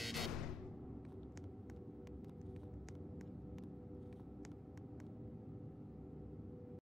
you